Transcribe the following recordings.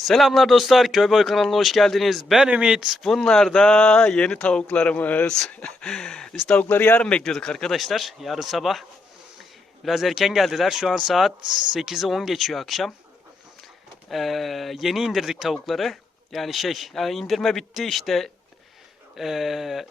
Selamlar dostlar, Köyboy kanalına hoş geldiniz. Ben Ümit. Bunlar da yeni tavuklarımız. Biz tavukları yarın bekliyorduk arkadaşlar. Yarın sabah. Biraz erken geldiler. Şu an saat 8'i 10 geçiyor akşam. Ee, yeni indirdik tavukları. Yani şey, yani indirme bitti işte. Ee,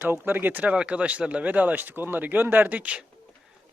tavukları getiren arkadaşlarla vedalaştık. Onları gönderdik.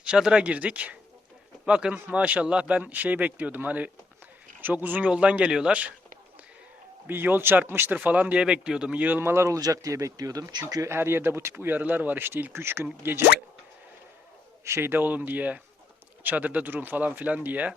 Çadıra girdik. Bakın maşallah ben şey bekliyordum hani çok uzun yoldan geliyorlar. Bir yol çarpmıştır falan diye bekliyordum. Yığılmalar olacak diye bekliyordum. Çünkü her yerde bu tip uyarılar var. İşte ilk 3 gün gece şeyde olun diye. Çadırda durun falan filan diye.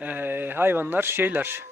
Ee, hayvanlar şeyler.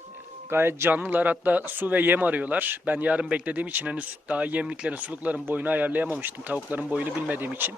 Gayet canlılar. Hatta su ve yem arıyorlar. Ben yarın beklediğim için henüz daha yemliklerin, sulukların boyunu ayarlayamamıştım. Tavukların boyunu bilmediğim için.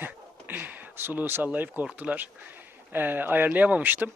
Suluğu sallayıp korktular. Ee, ayarlayamamıştım.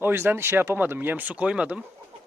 O yüzden şey yapamadım. Yem su koymadım.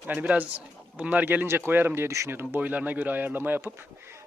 Yani biraz bunlar gelince koyarım diye düşünüyordum. Boylarına göre ayarlama yapıp.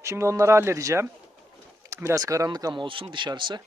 Şimdi onları halledeceğim. Biraz karanlık ama olsun dışarısı.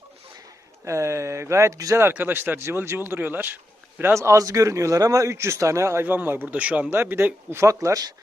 Ee, gayet güzel arkadaşlar. Cıvıl cıvıl duruyorlar. Biraz az görünüyorlar ama 300 tane hayvan var burada şu anda. Bir de ufaklar.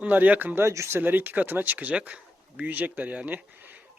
Bunlar yakında cüsseleri iki katına çıkacak. Büyüyecekler yani.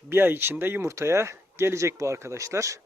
Bir ay içinde yumurtaya gelecek bu arkadaşlar.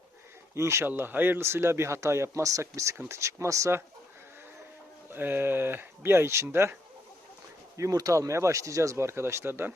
İnşallah hayırlısıyla bir hata yapmazsak, bir sıkıntı çıkmazsa eee, bir ay içinde yumurta almaya başlayacağız bu arkadaşlardan.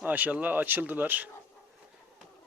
Maşallah açıldılar.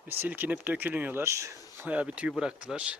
Bir silkinip dökülüyorlar. Bayağı bir tüy bıraktılar.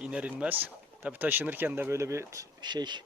İner inmez. Tabi taşınırken de böyle bir şey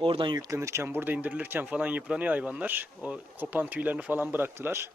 oradan yüklenirken burada indirilirken falan yıpranıyor hayvanlar. O kopan tüylerini falan bıraktılar.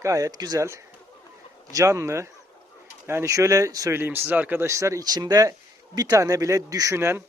Gayet güzel. Canlı. Yani şöyle söyleyeyim size arkadaşlar içinde bir tane bile düşünen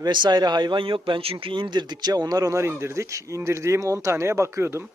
vesaire hayvan yok. Ben çünkü indirdikçe onar onar indirdik. İndirdiğim 10 taneye bakıyordum.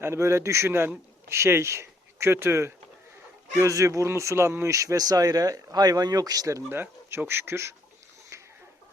Yani böyle düşünen şey kötü gözü burnu sulanmış vesaire hayvan yok işlerinde. Çok şükür.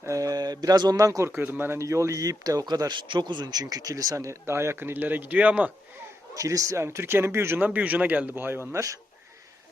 Ee, biraz ondan korkuyordum ben hani yol yiyip de o kadar çok uzun çünkü kilis hani daha yakın illere gidiyor ama kilis yani Türkiye'nin bir ucundan bir ucuna geldi bu hayvanlar.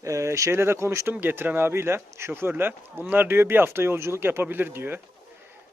Ee, şeyle de konuştum getiren abiyle, şoförle. Bunlar diyor bir hafta yolculuk yapabilir diyor.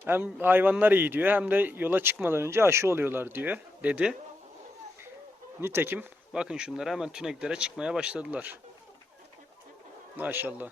Hem hayvanlar iyi diyor hem de yola çıkmadan önce aşı oluyorlar diyor dedi. Nitekim bakın şunlara hemen tüneklere çıkmaya başladılar. Maşallah.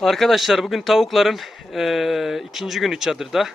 Arkadaşlar bugün tavukların eee, ikinci günü çadırda.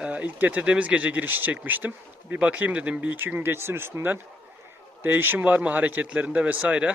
Eee, ilk getirdiğimiz gece girişi çekmiştim. Bir bakayım dedim bir iki gün geçsin üstünden. Değişim var mı hareketlerinde vesaire.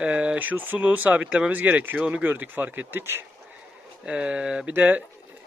Eee, şu suluğu sabitlememiz gerekiyor. Onu gördük fark ettik. Eee, bir de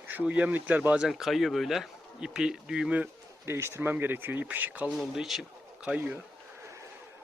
şu yemlikler bazen kayıyor böyle. İpi düğümü değiştirmem gerekiyor. İp kalın olduğu için kayıyor.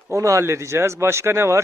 Onu halledeceğiz. Başka ne var?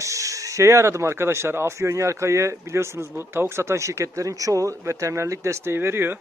Şeyi aradım arkadaşlar. Afyonyarka'yı biliyorsunuz bu tavuk satan şirketlerin çoğu veterinerlik desteği veriyor.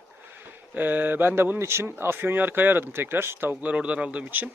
Ee, ben de bunun için Afyonyarka'yı aradım tekrar. Tavukları oradan aldığım için.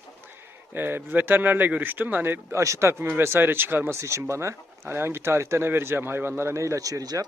Ee, bir veterinerle görüştüm. Hani aşı takvimi vesaire çıkarması için bana. Hani hangi tarihte ne vereceğim hayvanlara, ne ilaç vereceğim.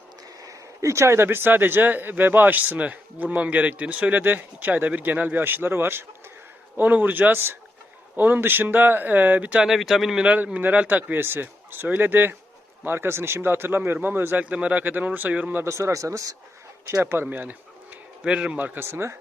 İki ayda bir sadece veba aşısını vurmam gerektiğini söyledi. İki ayda bir genel bir aşıları var. Onu vuracağız. Onun dışında e, bir tane vitamin mineral, mineral takviyesi söyledi. Markasını şimdi hatırlamıyorum ama özellikle merak eden olursa yorumlarda sorarsanız şey yaparım yani. Veririm markasını.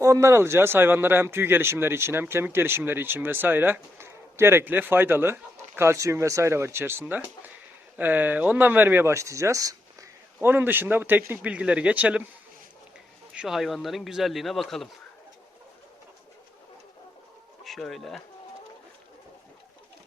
Ondan alacağız hayvanlara hem tüy gelişimleri için hem kemik gelişimleri için vesaire. Gerekli, faydalı. Kalsiyum vesaire var içerisinde. E, ondan vermeye başlayacağız. Onun dışında bu teknik bilgileri geçelim. Şu hayvanların güzelliğine bakalım. Şöyle.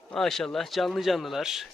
Maşallah canlı canlılar.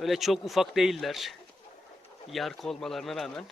Öyle çok ufak değiller. Yarkı olmalarına rağmen.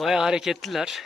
Baya hareketliler.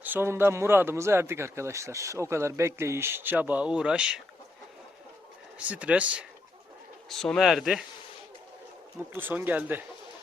Sonunda muradımıza erdik arkadaşlar. O kadar bekleyiş, çaba, uğraş, stres sona erdi mutlu son geldi.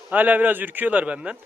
Hala biraz ürküyorlar benden.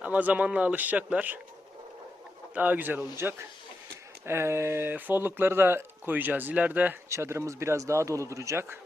Ama zamanla alışacaklar. Daha güzel olacak. Ee, follukları da koyacağız ileride. Çadırımız biraz daha dolu duracak.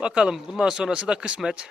Bakalım bundan sonrası da kısmet.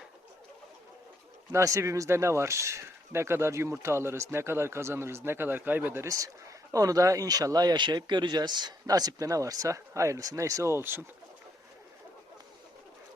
Nasibimizde ne var? ne kadar yumurta alırız, ne kadar kazanırız, ne kadar kaybederiz. Onu da inşallah yaşayıp göreceğiz. Nasipte ne varsa hayırlısı neyse o olsun.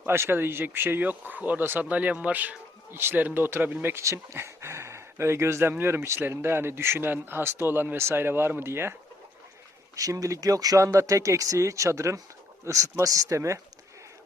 Başka da diyecek bir şey yok. Orada sandalyem var. İçlerinde oturabilmek için. Öyle gözlemliyorum içlerinde. Hani düşünen, hasta olan vesaire var mı diye. Şimdilik yok. Şu anda tek eksiği çadırın ısıtma sistemi.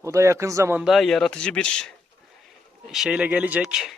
O da yakın zamanda yaratıcı bir şeyle gelecek.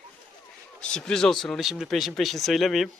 Sürpriz olsun onu şimdi peşin peşin söylemeyeyim.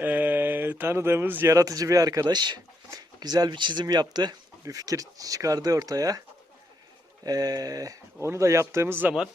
Ee, tanıdığımız yaratıcı bir arkadaş. Güzel bir çizim yaptı. Bir fikir çıkardı ortaya. Ee, onu da yaptığımız zaman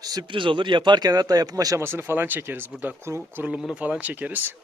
sürpriz olur. Yaparken hatta yapım aşamasını falan çekeriz burada. Kuru- kurulumunu falan çekeriz.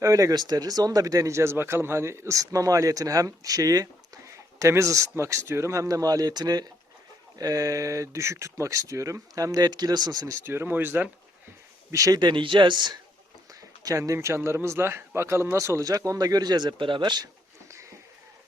Öyle gösteririz. Onu da bir deneyeceğiz bakalım. Hani ısıtma maliyetini hem şeyi temiz ısıtmak istiyorum hem de maliyetini eee, düşük tutmak istiyorum. Hem de etkili ısınsın istiyorum. O yüzden bir şey deneyeceğiz. Kendi imkanlarımızla. Bakalım nasıl olacak onu da göreceğiz hep beraber.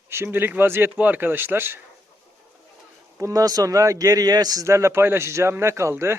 Şimdilik vaziyet bu arkadaşlar. Bundan sonra geriye sizlerle paylaşacağım ne kaldı?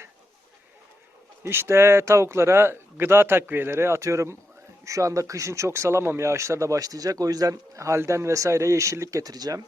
İşte tavuklara gıda takviyeleri atıyorum. Şu anda kışın çok salamam yağışlar da başlayacak. O yüzden halden vesaire yeşillik getireceğim.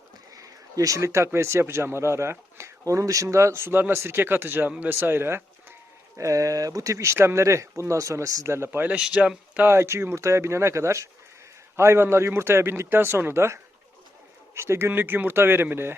Yeşillik takviyesi yapacağım ara ara. Onun dışında sularına sirke katacağım vesaire. Ee, bu tip işlemleri bundan sonra sizlerle paylaşacağım. Ta ki yumurtaya binene kadar. Hayvanlar yumurtaya bindikten sonra da işte günlük yumurta verimini,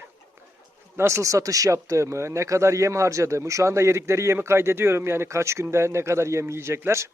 nasıl satış yaptığımı, ne kadar yem harcadığımı, şu anda yedikleri yemi kaydediyorum. Yani kaç günde ne kadar yem yiyecekler.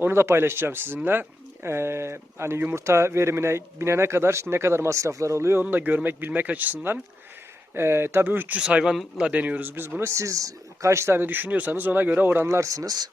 Onu da paylaşacağım sizinle. Ee, hani yumurta verimine binene kadar ne kadar masraflar oluyor onu da görmek bilmek açısından. Ee, tabii 300 hayvanla deniyoruz biz bunu. Siz kaç tane düşünüyorsanız ona göre oranlarsınız.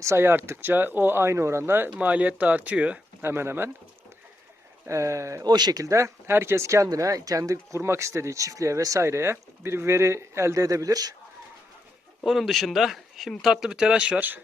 Sayı arttıkça o aynı oranda maliyet de artıyor hemen hemen. Ee, o şekilde herkes kendine, kendi kurmak istediği çiftliğe vesaireye bir veri elde edebilir. Onun dışında şimdi tatlı bir telaş var.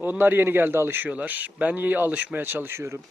Onlar yeni geldi alışıyorlar. Ben iyi alışmaya çalışıyorum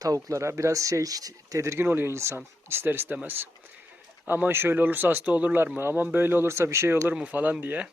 tavuklara. Biraz şey tedirgin oluyor insan ister istemez. Aman şöyle olursa hasta olurlar mı? Aman böyle olursa bir şey olur mu falan diye.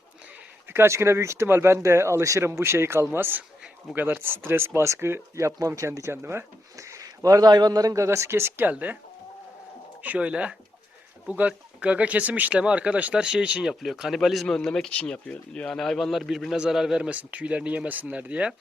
Birkaç güne büyük ihtimal ben de alışırım bu şey kalmaz. Bu kadar stres baskı yapmam kendi kendime. Bu arada hayvanların gagası kesik geldi. Şöyle. Bu ga- gaga kesim işlemi arkadaşlar şey için yapılıyor. Kanibalizmi önlemek için yapıyor. Yani hayvanlar birbirine zarar vermesin, tüylerini yemesinler diye.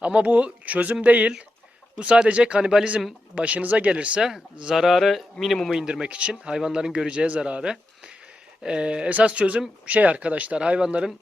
Ama bu çözüm değil. Bu sadece kanibalizm başınıza gelirse zararı minimumu indirmek için hayvanların göreceği zararı. Ee, esas çözüm şey arkadaşlar hayvanların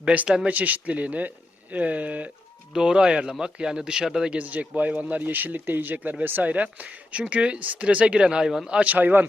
beslenme çeşitliliğini e, doğru ayarlamak. Yani dışarıda da gezecek bu hayvanlar yeşillikte yiyecekler vesaire. Çünkü strese giren hayvan, aç hayvan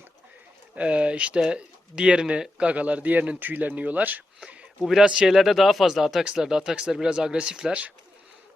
e, işte diğerini gagalar, diğerinin tüylerini yiyorlar. Bu biraz şeylerde daha fazla atakslarda. Atakslar biraz agresifler.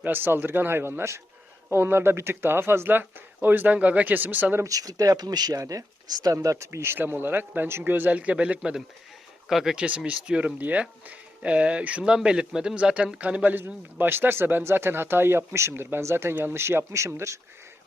Biraz saldırgan hayvanlar. Onlar da bir tık daha fazla. O yüzden gaga kesimi sanırım çiftlikte yapılmış yani. Standart bir işlem olarak. Ben çünkü özellikle belirtmedim gaga kesimi istiyorum diye. Ee, şundan belirtmedim. Zaten kanibalizm başlarsa ben zaten hatayı yapmışımdır. Ben zaten yanlışı yapmışımdır.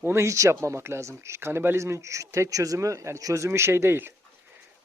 Onu hiç yapmamak lazım. Kanibalizmin tek çözümü yani çözümü şey değil.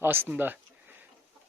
Aslında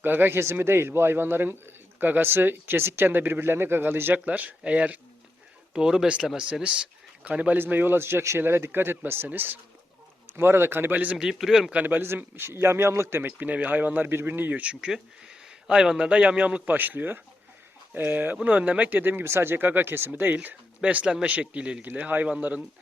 gaga kesimi değil. Bu hayvanların gagası kesikken de birbirlerini gagalayacaklar. Eğer doğru beslemezseniz, kanibalizme yol açacak şeylere dikkat etmezseniz. Bu arada kanibalizm deyip duruyorum. Kanibalizm yamyamlık demek bir nevi. Hayvanlar birbirini yiyor çünkü. Hayvanlarda yamyamlık başlıyor. Ee, bunu önlemek dediğim gibi sadece gaga kesimi değil. Beslenme şekliyle ilgili. Hayvanların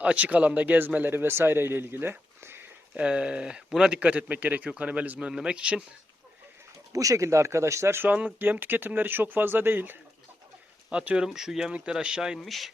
açık alanda gezmeleri vesaire ile ilgili. Ee, buna dikkat etmek gerekiyor kanibalizmi önlemek için. Bu şekilde arkadaşlar. Şu anlık yem tüketimleri çok fazla değil. Atıyorum şu yemlikler aşağı inmiş.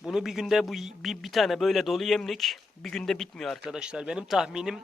Bunu bir günde bu bir, bir tane böyle dolu yemlik bir günde bitmiyor arkadaşlar. Benim tahminim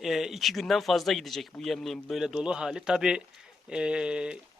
e, iki günden fazla gidecek bu yemliğin böyle dolu hali. Tabi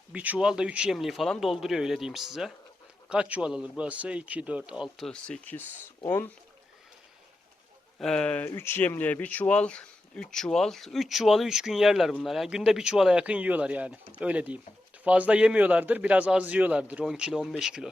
bir çuval da 3 yemliği falan dolduruyor öyle diyeyim size. Kaç çuval alır burası? 2, 4, 6, 8, 10. 3 yemliğe bir çuval. 3 çuval. 3 çuvalı 3 gün yerler bunlar. Yani günde bir çuvala yakın yiyorlar yani. Öyle diyeyim. Fazla yemiyorlardır. Biraz az yiyorlardır. 10 kilo 15 kilo.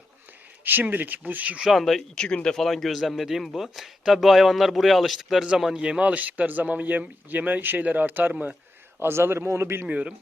Şimdilik bu şu anda 2 günde falan gözlemlediğim bu. Tabi bu hayvanlar buraya alıştıkları zaman, yeme alıştıkları zaman yem, yeme şeyleri artar mı? azalır mı onu bilmiyorum.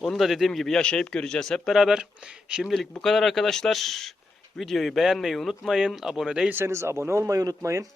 Onu da dediğim gibi yaşayıp göreceğiz hep beraber. Şimdilik bu kadar arkadaşlar. Videoyu beğenmeyi unutmayın. Abone değilseniz abone olmayı unutmayın.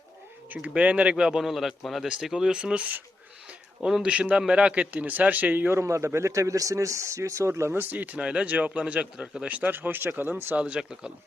Çünkü beğenerek ve abone olarak bana destek oluyorsunuz. Onun dışında merak ettiğiniz her şeyi yorumlarda belirtebilirsiniz. Sorularınız itinayla cevaplanacaktır arkadaşlar. Hoşça kalın, sağlıcakla kalın.